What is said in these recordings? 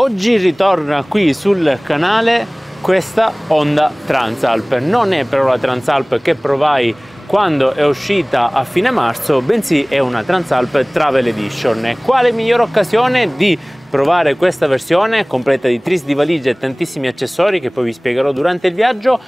Oggi ritorna qui sul canale questa Honda Transalp. Non è però la Transalp che provai quando è uscita a fine marzo, bensì è una Transalp Travel Edition. Quale migliore occasione di provare questa versione completa di tris di valigie e tantissimi accessori che poi vi spiegherò durante il viaggio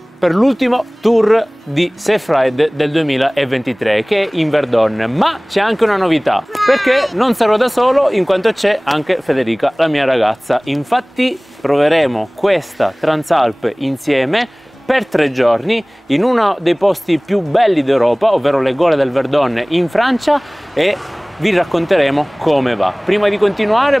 per l'ultimo tour di Safe Ride del 2023 che è in Verdon. Ma c'è anche una novità perché non sarò da solo in quanto c'è anche Federica la mia ragazza. Infatti proveremo questa Transalp insieme per tre giorni in uno dei posti più belli d'Europa ovvero le Gole del Verdon in Francia e vi racconteremo come va. Prima di continuare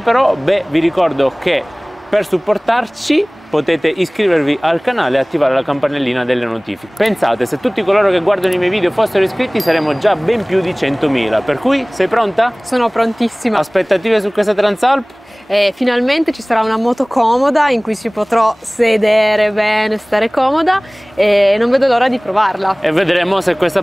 però beh vi ricordo che per supportarci potete iscrivervi al canale e attivare la campanellina delle notifiche. Pensate, se tutti coloro che guardano i miei video fossero iscritti saremmo già ben più di 100.000, per cui sei pronta? Sono prontissima. Aspettative su questa Transalp? E finalmente ci sarà una moto comoda in cui si potrò sedere bene, stare comoda e non vedo l'ora di provarla. E vedremo se questa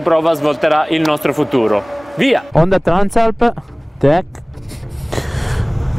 prova svolterà il nostro futuro. Via! Honda Transalp Tech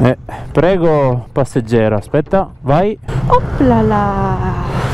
eh, prego passeggero, aspetta, vai. Oplala!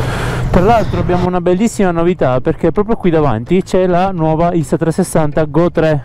Tra l'altro abbiamo una bellissima novità perché proprio qui davanti c'è la nuova Insta360 Go 3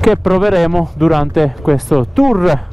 che proveremo durante questo tour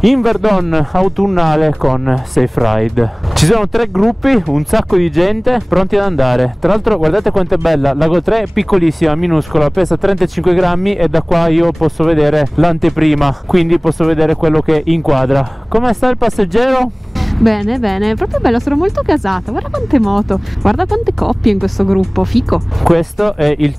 in Verdon autunnale con Safe Ride. Ci sono tre gruppi, un sacco di gente pronti ad andare. Tra l'altro guardate quanto è bella, la Go 3 è piccolissima, minuscola, pesa 35 grammi e da qua io posso vedere l'anteprima, quindi posso vedere quello che inquadra. Come sta il passeggero? Bene, bene, proprio bello, sono molto casata. Guarda quante moto, guarda quante coppie in questo gruppo, fico. Questo è il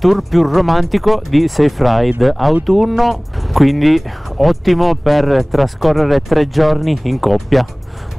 tour più romantico di Safe Ride, autunno, quindi ottimo per trascorrere tre giorni in coppia.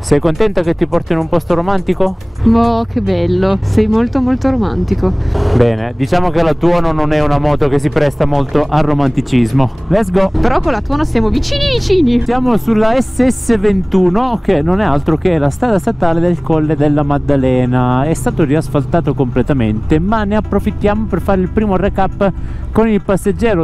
Sei contenta che ti porti in un posto romantico? Oh, che bello, sei molto molto romantico. Bene, diciamo che la Tuono non è una moto che si presta molto al romanticismo. Let's go! Però con la Tuono siamo vicini vicini! Siamo sulla SS21 che non è altro che la strada statale del Colle della Maddalena. È stato riasfaltato completamente, ma ne approfittiamo per fare il primo recap con il passeggero.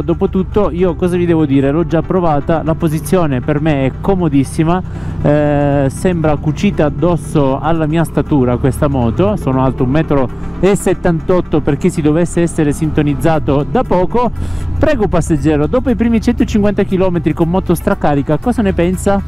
Dopotutto io cosa vi devo dire? L'ho già provata, la posizione per me è comodissima, eh, sembra cucita addosso alla mia statura questa moto, sono alto 1,78 m per chi si dovesse essere sintonizzato da poco. Prego passeggero, dopo i primi 150 km con moto stracarica, cosa ne pensa?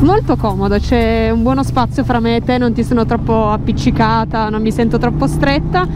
Molto comodo, c'è un buono spazio fra me e te, non ti sono troppo appiccicata, non mi sento troppo stretta,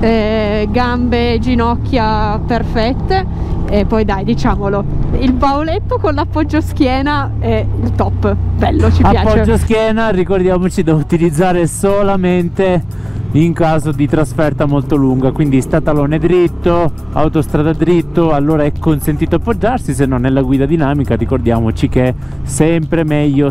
eh, gambe, ginocchia perfette e poi dai diciamolo il bauletto con l'appoggio schiena è il top bello ci piace. Appoggio schiena ricordiamoci da utilizzare solamente in caso di trasferta molto lunga quindi statalone dritto autostrada dritto allora è consentito appoggiarsi se non nella guida dinamica ricordiamoci che è sempre meglio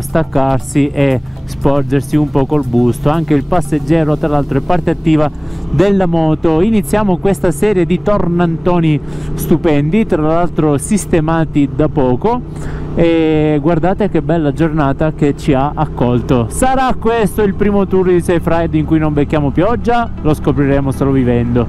staccarsi e sporgersi un po' col busto. Anche il passeggero tra l'altro è parte attiva della moto. Iniziamo questa serie di tornantoni stupendi tra l'altro sistemati da poco e guardate che bella giornata che ci ha accolto. Sarà questo il primo tour di Safe Ride in cui non becchiamo pioggia? Lo scopriremo solo vivendo.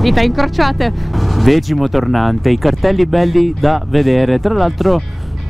Dita incrociate. Decimo tornante i cartelli belli da vedere. Tra l'altro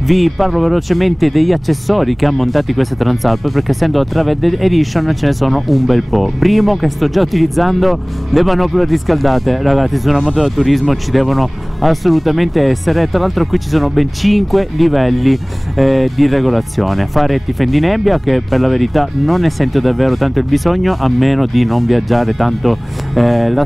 vi parlo velocemente degli accessori che ha montati queste Transalp perché essendo la Travel Edition ce ne sono un bel po' primo che sto già utilizzando le manopole riscaldate. Ragazzi su una moto da turismo ci devono assolutamente essere. Tra l'altro qui ci sono ben 5 livelli eh, di regolazione. Faretti fendinebbia che per la verità non ne sento davvero tanto il bisogno a meno di non viaggiare tanto eh, la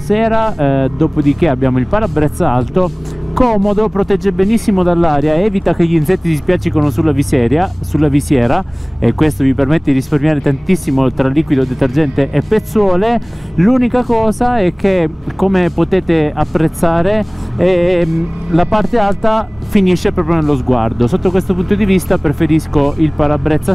sera. Eh, dopodiché abbiamo il parabrezza alto comodo, protegge benissimo dall'aria, evita che gli insetti si spiaccicano sulla visiera, sulla visiera e questo vi permette di risparmiare tantissimo tra liquido, detergente e pezzuole. L'unica cosa è che come potete apprezzare eh, la parte alta finisce proprio nello sguardo. Sotto questo punto di vista preferisco il parabrezza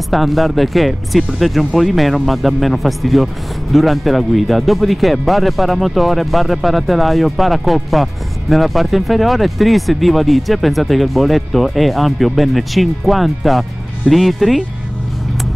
standard che si protegge un po' di meno ma dà meno fastidio durante la guida. Dopodiché barre paramotore, barre paratelaio, paracoppa nella parte inferiore tris di valigie pensate che il boletto è ampio ben 50 litri.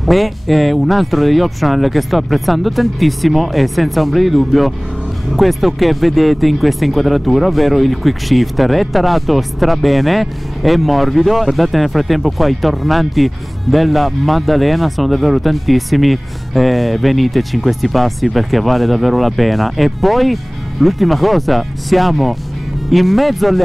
E eh, un altro degli optional che sto apprezzando tantissimo è senza ombra di dubbio questo che vedete in questa inquadratura ovvero il quick shifter. È tarato strabene è morbido. Guardate nel frattempo qua i tornanti della Maddalena sono davvero tantissimi. Eh, veniteci in questi passi perché vale davvero la pena. E poi l'ultima cosa siamo in mezzo alle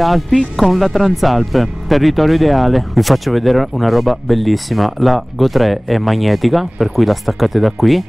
Alpi con la Transalpe, territorio ideale. Vi faccio vedere una roba bellissima. La Go 3 è magnetica, per cui la staccate da qui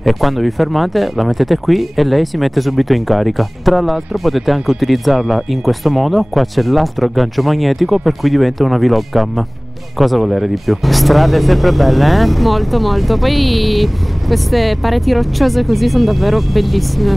e quando vi fermate la mettete qui e lei si mette subito in carica. Tra l'altro potete anche utilizzarla in questo modo, qua c'è l'altro aggancio magnetico per cui diventa una vlog cam. Cosa volere di più? Strade sempre belle, eh? Molto, molto. Poi queste pareti rocciose così sono davvero bellissime.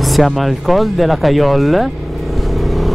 Siamo al Col della Caiolle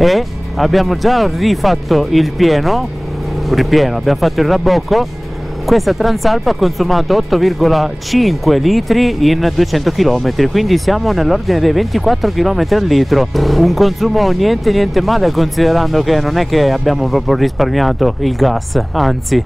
e abbiamo già rifatto il pieno ripieno abbiamo fatto il rabocco. Questa Transalpa ha consumato 8,5 litri in 200 km quindi siamo nell'ordine dei 24 km al litro. Un consumo niente niente male considerando che non è che abbiamo proprio risparmiato il gas anzi.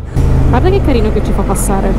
Guarda che carino che ci fa passare.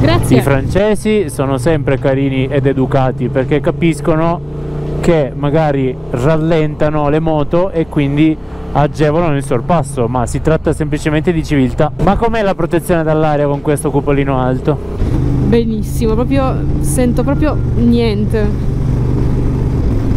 Grazie. I francesi sono sempre carini ed educati perché capiscono che magari rallentano le moto e quindi agevolano il sorpasso ma si tratta semplicemente di civiltà. Ma com'è la protezione dall'aria con questo cupolino alto? benissimo proprio sento proprio niente.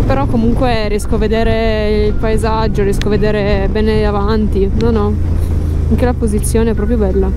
Però comunque riesco a vedere il paesaggio riesco a vedere bene avanti. No no anche la posizione è proprio bella.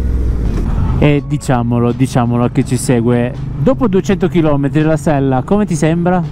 E diciamolo diciamolo a chi ci segue. Dopo 200 km la sella come ti sembra?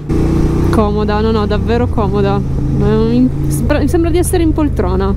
Comoda, no no, davvero comoda. Mi sembra di essere in poltrona.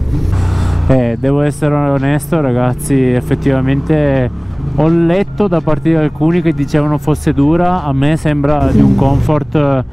Eh, devo essere onesto ragazzi, effettivamente ho letto da parte di alcuni che dicevano fosse dura, a me sembra di un comfort eh,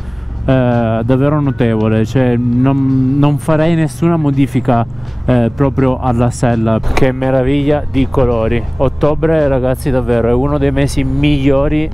davvero notevole, cioè non, non farei nessuna modifica eh, proprio alla sella. Che meraviglia di colori. Ottobre ragazzi davvero è uno dei mesi migliori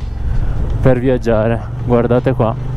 per viaggiare, guardate qua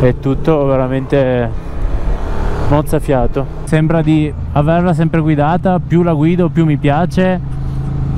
è tutto veramente mozzafiato. Sembra di averla sempre guidata più la guido più mi piace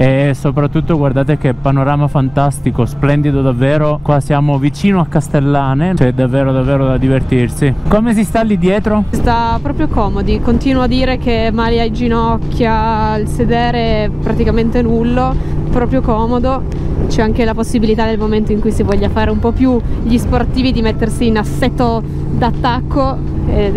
e soprattutto guardate che panorama fantastico splendido davvero. Qua siamo vicino a Castellane c'è davvero davvero da divertirsi. Come si sta lì dietro? sta proprio comodi. Continuo a dire che mali ai ginocchia il sedere è praticamente nullo proprio comodo. C'è anche la possibilità nel momento in cui si voglia fare un po' più gli sportivi di mettersi in assetto d'attacco ed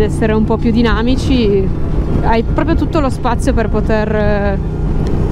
essere un po' più dinamici. Hai proprio tutto lo spazio per poter eh,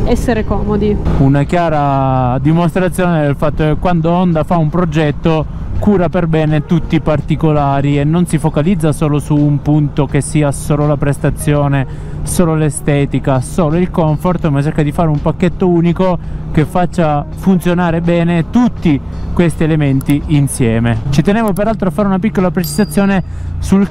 essere comodi. Una chiara dimostrazione del fatto che quando Honda fa un progetto cura per bene tutti i particolari e non si focalizza solo su un punto che sia solo la prestazione, solo l'estetica, solo il comfort, ma cerca di fare un pacchetto unico che faccia funzionare bene tutti questi elementi insieme. Ci tenevo peraltro a fare una piccola precisazione sul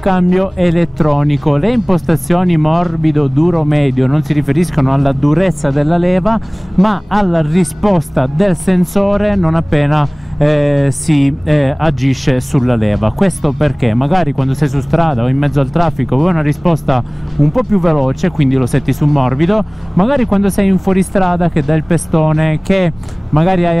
cambio elettronico. Le impostazioni morbido, duro, medio non si riferiscono alla durezza della leva, ma alla risposta del sensore non appena eh, si eh, agisce sulla leva questo perché magari quando sei su strada o in mezzo al traffico vuoi una risposta un po' più veloce quindi lo setti su morbido magari quando sei in fuoristrada che dà il pestone che magari hai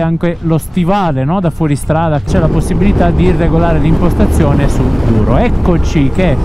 anche lo stivale no? da fuoristrada c'è la possibilità di regolare l'impostazione su duro eccoci che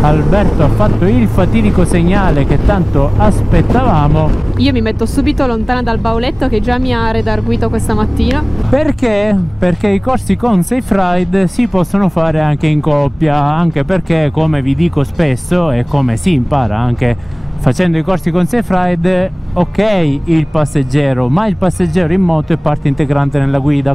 Alberto ha fatto il fatidico segnale che tanto aspettavamo io mi metto subito lontana dal bauletto che già mi ha redarguito questa mattina perché? perché i corsi con Safe Ride si possono fare anche in coppia anche perché come vi dico spesso e come si impara anche facendo i corsi con Ride ok il passeggero ma il passeggero in moto è parte integrante nella guida.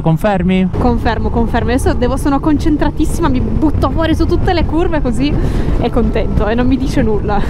Confermi? confermo confermo. Adesso devo, sono concentratissima mi butto fuori su tutte le curve così è contento e non mi dice nulla.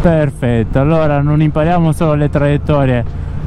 Perfetto allora non impariamo solo le traiettorie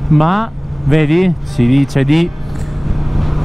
ma vedi si dice di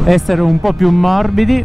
essere un po' più morbidi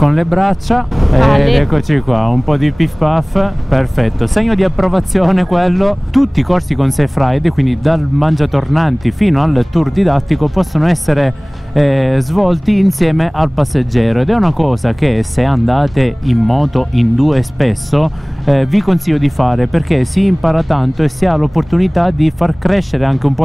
con le braccia. Ed eccoci qua un po' di piff puff perfetto. Segno di approvazione quello. Tutti i corsi con Safe Ride quindi dal mangiatornanti fino al tour didattico possono essere eh, svolti insieme al passeggero. Ed è una cosa che se andate in moto in due spesso eh, vi consiglio di fare perché si impara tanto e si ha l'opportunità di far crescere anche un po'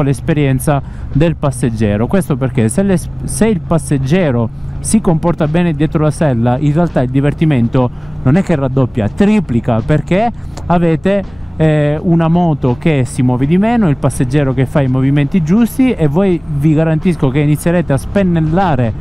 l'esperienza del passeggero. Questo perché se, se il passeggero si comporta bene dietro la sella in realtà il divertimento non è che raddoppia, triplica perché avete eh, una moto che si muove di meno, il passeggero che fa i movimenti giusti e voi vi garantisco che inizierete a spennellare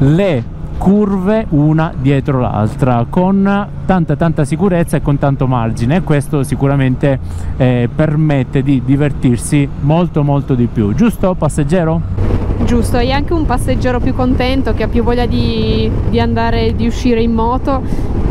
le curve una dietro l'altra con tanta tanta sicurezza e con tanto margine questo sicuramente eh, permette di divertirsi molto molto di più giusto passeggero? Giusto hai anche un passeggero più contento che ha più voglia di, di andare di uscire in moto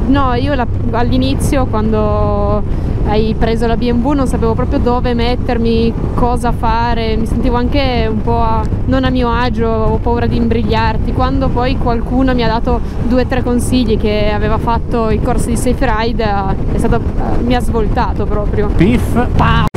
no io all'inizio quando hai preso la B&B non sapevo proprio dove mettermi, cosa fare, mi sentivo anche un po' a, non a mio agio, ho paura di imbrigliarti. Quando poi qualcuno mi ha dato due o tre consigli che aveva fatto i corsi di Safe Ride, è stato, mi ha svoltato proprio. Piff, pa!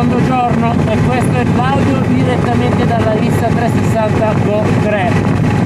Secondo giorno e questo è l'audio direttamente dalla lista 360 Go 3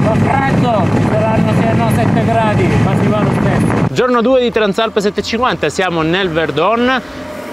fa freddo, saranno se no 7 gradi, ma si va lo stesso. Giorno 2 di Transalpe 750, siamo nel Verdon,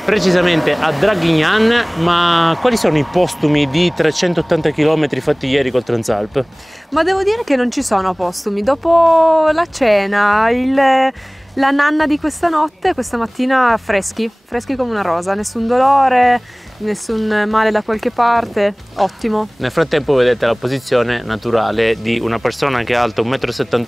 precisamente a Draghignan, ma quali sono i postumi di 380 km fatti ieri col Transalp? Ma devo dire che non ci sono postumi, dopo la cena, il la nanna di questa notte, questa mattina freschi, freschi come una rosa, nessun dolore, nessun male da qualche parte, ottimo. Nel frattempo vedete la posizione naturale di una persona che è alta 1,78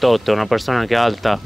m e una persona che è alta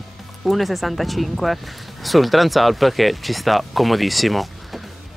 1,65 sul Transalp che ci sta comodissimo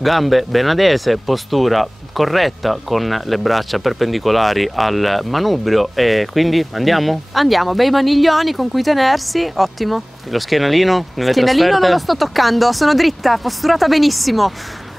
gambe benadese, postura corretta con le braccia perpendicolari al manubrio e quindi andiamo? Andiamo, bei maniglioni con cui tenersi, ottimo. Lo schienalino nelle Schienalino trasferte? non lo sto toccando, sono dritta, posturata benissimo.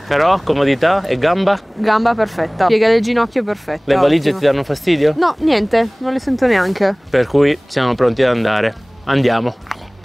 Però comodità e gamba? Gamba perfetta, piega del ginocchio perfetta. Le valigie ottimo. ti danno fastidio? No, niente, non le sento neanche. Per cui siamo pronti ad andare. Andiamo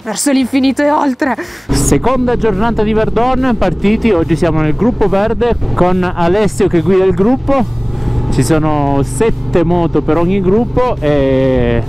verso l'infinito e oltre. Seconda giornata di Verdon, partiti, oggi siamo nel gruppo verde con Alessio che guida il gruppo, ci sono sette moto per ogni gruppo e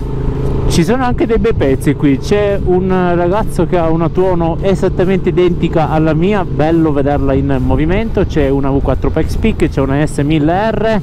ci sono anche dei bei pezzi qui, c'è un ragazzo che ha una tuono esattamente identica alla mia, bello vederla in movimento, c'è una V4 Pex Peak, c'è una S1000R,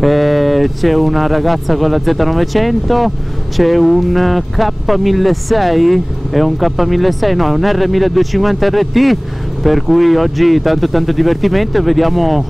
eh, c'è una ragazza con la Z900, c'è un K1600 è un K1600 no è un R1250 RT per cui oggi tanto tanto divertimento. E vediamo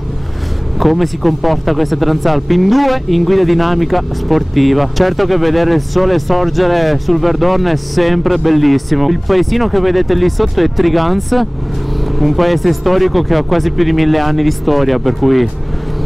come si comporta questa Transalp in due in guida dinamica sportiva certo che vedere il sole sorgere sul Verdon è sempre bellissimo il paesino che vedete lì sotto è Trigans un paese storico che ha quasi più di mille anni di storia per cui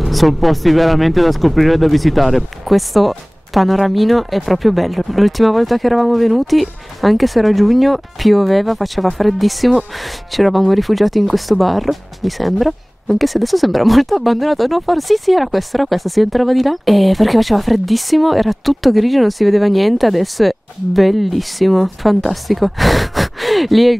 sono posti veramente da scoprire e da visitare questo panoramino è proprio bello. L'ultima volta che eravamo venuti, anche se era giugno, pioveva, faceva freddissimo, ci eravamo rifugiati in questo bar, mi sembra. Anche se adesso sembra molto abbandonato. No, forse sì, sì, era questo, era questo. Si entrava di là. E perché faceva freddissimo, era tutto grigio, non si vedeva niente. Adesso è bellissimo, fantastico. Lì è il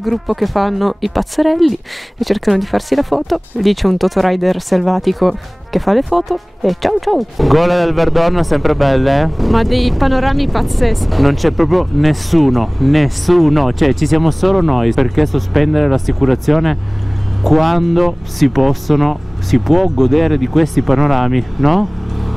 gruppo che fanno i pazzerelli e cercano di farsi la foto. Lì c'è un Toto Rider selvatico che fa le foto. E ciao ciao! Gole del Verdon sempre belle, eh? Ma dei panorami pazzeschi. Non c'è proprio nessuno, nessuno. Cioè, ci siamo solo noi. Perché sospendere l'assicurazione? Quando si possono si può godere di questi panorami no?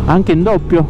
anche in doppio.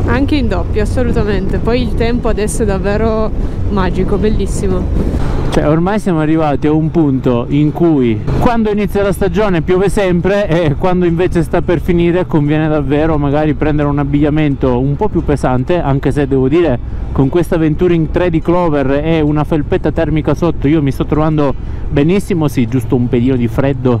Anche in doppio assolutamente. Poi il tempo adesso è davvero magico bellissimo cioè ormai siamo arrivati a un punto in cui quando inizia la stagione piove sempre e quando invece sta per finire conviene davvero magari prendere un abbigliamento un po' più pesante anche se devo dire con questa Venturing 3 di Clover e una felpetta termica sotto io mi sto trovando benissimo. Sì giusto un pelino di freddo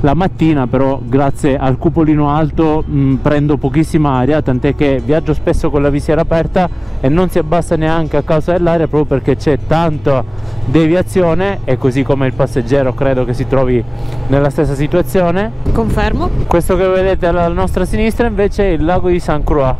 la mattina però grazie al cupolino alto mh, mm, prendo pochissima aria tant'è che viaggio spesso con la visiera aperta e non si abbassa neanche a causa dell'aria proprio perché c'è tanta deviazione situazione e così come il passeggero credo che si trovi nella stessa situazione. Confermo. Questo che vedete alla nostra sinistra invece è il lago di San Croix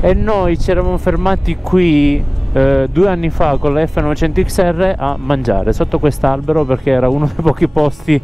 e noi ci eravamo fermati qui eh, due anni fa con la F900XR a mangiare sotto quest'albero perché era uno dei pochi posti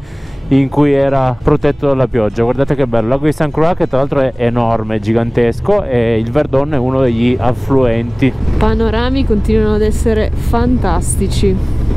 in cui era protetto dalla pioggia. Guardate che bello, il lago di San Croix che tra l'altro è enorme, gigantesco e il Verdon è uno degli affluenti. Panorami continuano ad essere fantastici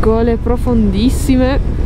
gole profondissime.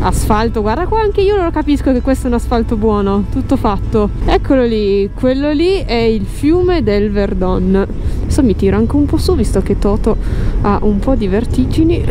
Asfalto guarda qua anche io non capisco che questo è un asfalto buono. Tutto fatto. Eccolo lì quello lì è il fiume del Verdon. Adesso mi tiro anche un po' su visto che Toto ha un po' di vertigini.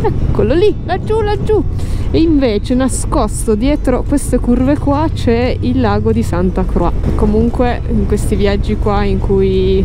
Eccolo lì laggiù laggiù. E invece nascosto dietro queste curve qua c'è il lago di Santa Croix comunque in questi viaggi qua in cui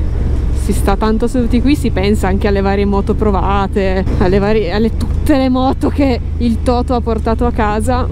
si sta tanto seduti qui si pensa anche alle varie moto provate alle, varie, alle tutte le moto che il Toto ha portato a casa.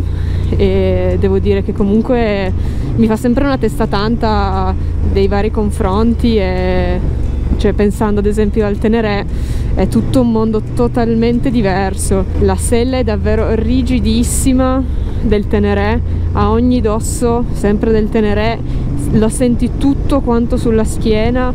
E devo dire che comunque mi fa sempre una testa tanta dei vari confronti e cioè pensando ad esempio al Teneré è tutto un mondo totalmente diverso. La sella è davvero rigidissima del Teneré a ogni dosso sempre del Teneré lo senti tutto quanto sulla schiena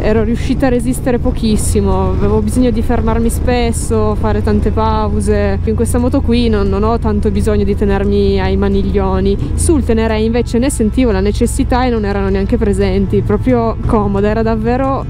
ero riuscita a resistere pochissimo, avevo bisogno di fermarmi spesso, fare tante pause. In questa moto qui non, non ho tanto bisogno di tenermi ai maniglioni. Sul Teneré invece ne sentivo la necessità e non erano neanche presenti, proprio comoda, era davvero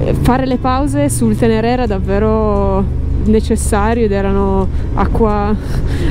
eh, fare le pause sul Teneré era davvero necessario ed erano acqua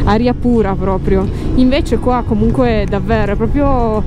aria pura proprio. Invece qua comunque davvero è proprio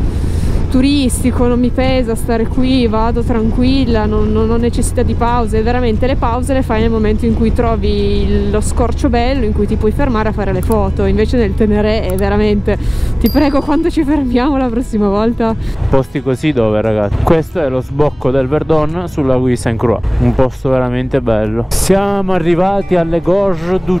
turistico, non mi pesa stare qui, vado tranquilla, non, non, ho necessità di pause, veramente le pause le fai nel momento in cui trovi lo scorcio bello, in cui ti puoi fermare a fare le foto, invece nel Tenere è veramente, ti prego quando ci fermiamo la prossima volta. Posti così dove ragazzi? Questo è lo sbocco del Verdon sulla Guy Saint Croix, un posto veramente bello. Siamo arrivati alle Gorges du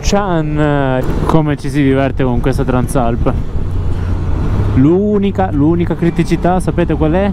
Chan, come ci si diverte con questa Transalp. L'unica, l'unica criticità, sapete qual è?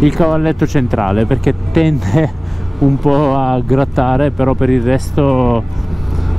Il cavalletto centrale, perché tende un po' a grattare, però per il resto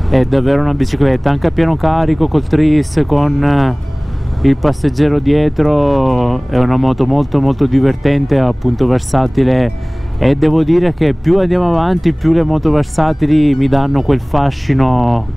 è davvero una bicicletta, anche a pieno carico, col tris, con eh, il passeggero dietro, è una moto molto molto divertente, appunto versatile. E devo dire che più andiamo avanti più le moto versatili mi danno quel fascino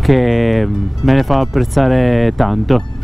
che me ne fa apprezzare tanto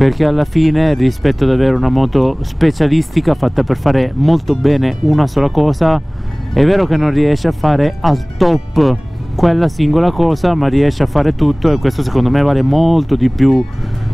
perché alla fine rispetto ad avere una moto specialistica fatta per fare molto bene una sola cosa è vero che non riesce a fare al top quella singola cosa ma riesce a fare tutto e questo secondo me vale molto di più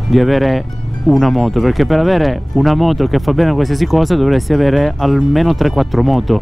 di avere una moto perché per avere una moto che fa bene qualsiasi cosa dovresti avere almeno 3-4 moto.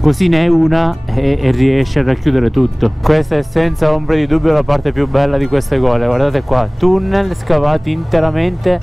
Così ne hai una e, e riesci a racchiudere tutto. Questa è senza ombra di dubbio la parte più bella di queste gole. Guardate qua tunnel scavati interamente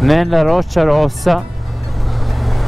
nella roccia rossa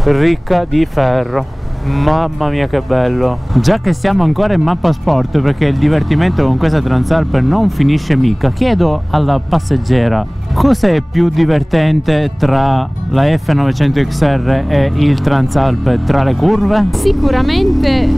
ricca di ferro. Mamma mia che bello. Già che siamo ancora in mappa sport Perché il divertimento con questa Transalp non finisce mica Chiedo alla passeggera Cos'è più divertente tra la F900XR e il Transalp tra le curve? Sicuramente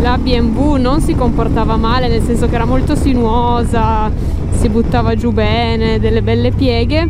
la BMW non si comportava male nel senso che era molto sinuosa, si buttava giù bene, delle belle pieghe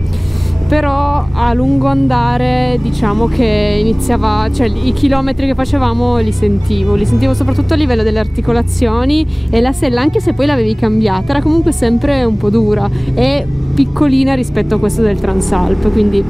però a lungo andare diciamo che iniziava, cioè i chilometri che facevamo li sentivo, li sentivo soprattutto a livello delle articolazioni e la sella anche se poi l'avevi cambiata era comunque sempre un po' dura e piccolina rispetto a questo del Transalp, quindi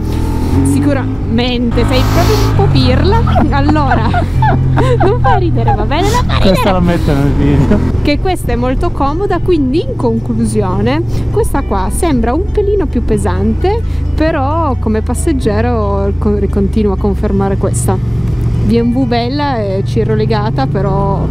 sicuramente sei proprio un po' pirla. Allora, non fa ridere, va bene? Non fa ridere. Questa la metto nel video. Che questa è molto comoda, quindi in conclusione, questa qua sembra un pelino più pesante, però come passeggero continuo a confermare questa. BMW bella e Ciro legata, però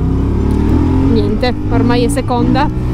niente, ormai è seconda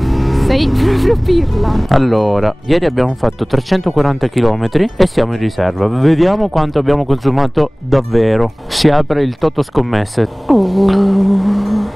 sei proprio pirla. Allora, ieri abbiamo fatto 340 km e siamo in riserva. Vediamo quanto abbiamo consumato davvero. Si apre il Toto Scommesse. Oh.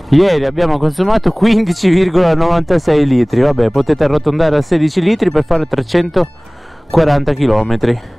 Ieri abbiamo consumato 15,96 litri. Vabbè, potete arrotondare a 16 litri per fare 340 km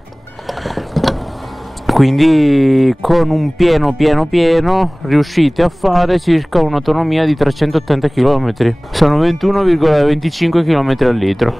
quindi con un pieno pieno pieno riuscite a fare circa un'autonomia di 380 km sono 21,25 km al litro.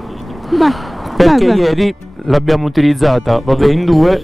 Beh, perché beh, ieri l'abbiamo utilizzata vabbè in due.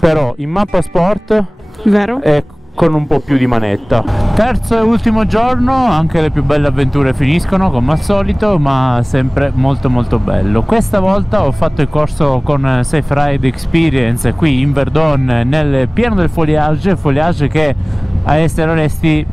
Però in mappa sport Vero? è con un po' più di manetta. Terzo e ultimo giorno anche le più belle avventure finiscono come al solito ma sempre molto molto bello. Questa volta ho fatto il corso con Safe Ride Experience qui in Verdon nel pieno del foliage foliage che a essere onesti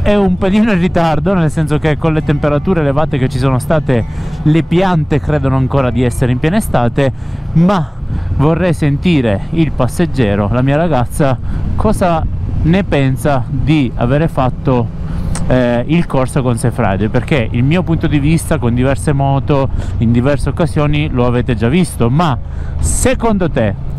è un pelino in ritardo nel senso che con le temperature elevate che ci sono state le piante credono ancora di essere in piena estate ma vorrei sentire il passeggero la mia ragazza cosa ne pensa di avere fatto eh, il corso con Safe Rider perché il mio punto di vista con diverse moto in diverse occasioni lo avete già visto ma secondo te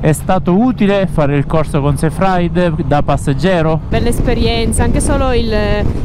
è stato utile fare il corso con Safe Ride da passeggero? Bella esperienza, anche solo il,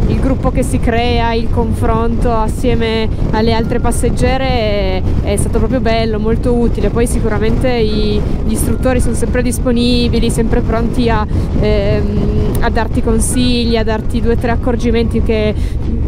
il, gruppo che si crea, il confronto assieme alle altre passeggere è, è stato proprio bello, molto utile. Poi sicuramente i, gli istruttori sono sempre disponibili, sempre pronti a, ehm, a darti consigli, a darti due o tre accorgimenti che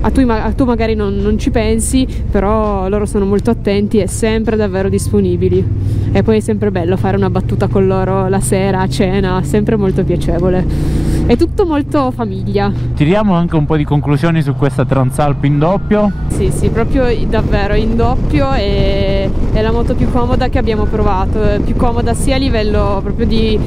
a tu, a tu magari non, non ci pensi, però loro sono molto attenti e sempre davvero disponibili. E poi è sempre bello fare una battuta con loro la sera a cena, sempre molto piacevole. È tutto molto famiglia. Tiriamo anche un po' di conclusioni su questa Transalp in doppio? Sì, sì, proprio davvero in doppio e è la moto più comoda che abbiamo provato, più comoda sia a livello proprio di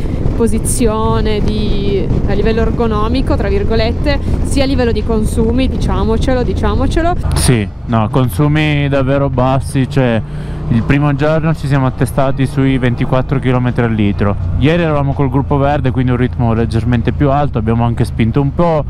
posizione, di, a livello ergonomico, tra virgolette, sia a livello di consumi, diciamocelo, diciamocelo. Sì, no, consumi davvero bassi, cioè il primo giorno ci siamo attestati sui 24 km al litro. Ieri eravamo col gruppo verde, quindi un ritmo leggermente più alto, abbiamo anche spinto un po',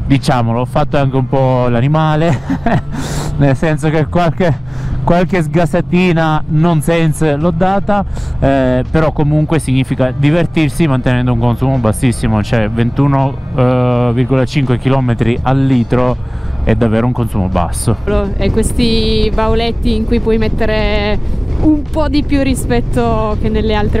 diciamolo, ho fatto anche un po' l'animale, nel senso che qualche, qualche sgasatina non sense l'ho data, eh, però comunque significa divertirsi mantenendo un consumo bassissimo, cioè 21,5 km eh, al litro è davvero un consumo basso. E questi bauletti in cui puoi mettere un po' di più rispetto che nelle altre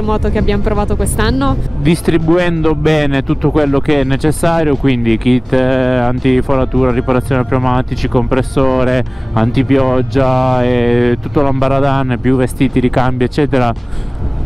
moto che abbiamo provato quest'anno? Distribuendo bene tutto quello che è necessario, quindi kit eh, antiforatura, riparazione pneumatici, compressore, antipioggia e tutto l'ambaradan, più vestiti, ricambi eccetera,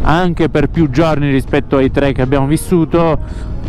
anche per più giorni rispetto ai tre che abbiamo vissuto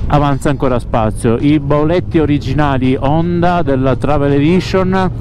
avanza ancora spazio i bauletti originali Honda della Travel Edition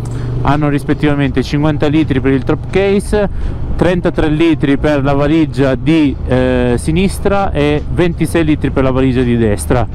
hanno rispettivamente 50 litri per il top case 33 litri per la valigia di eh, sinistra e 26 litri per la valigia di destra.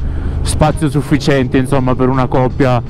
Spazio sufficiente insomma per una coppia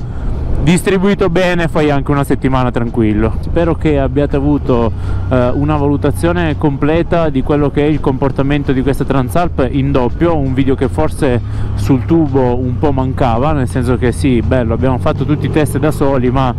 distribuito bene fai anche una settimana tranquillo. Spero che abbiate avuto eh, una valutazione completa di quello che è il comportamento di questa Transalp in doppio un video che forse sul tubo un po' mancava nel senso che sì bello abbiamo fatto tutti i test da soli ma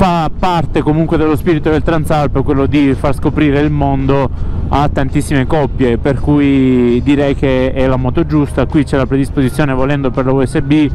fa parte comunque dello spirito del Transalp quello di far scoprire il mondo a tantissime coppie per cui direi che è la moto giusta. Qui c'è la predisposizione volendo per la USB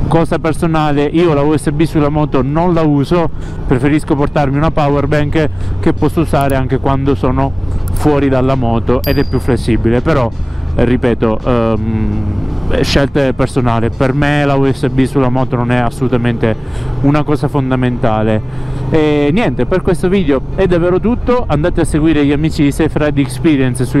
cosa personale io la usb sulla moto non la uso preferisco portarmi una power bank che posso usare anche quando sono fuori dalla moto ed è più flessibile però ripeto um, scelte personali. Per me la usb sulla moto non è assolutamente una cosa fondamentale. E niente per questo video è davvero tutto. Andate a seguire gli amici di Safe Ride Experience sui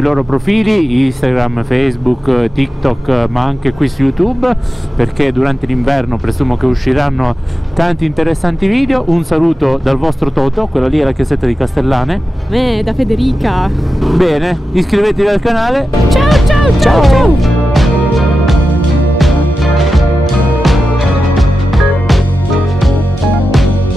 loro profili Instagram, Facebook, TikTok ma anche qui su YouTube perché durante l'inverno presumo che usciranno tanti interessanti video. Un saluto dal vostro Toto quella lì è la chiesetta di Castellane. Eh, da Federica. Bene iscrivetevi al canale. Ciao ciao ciao. ciao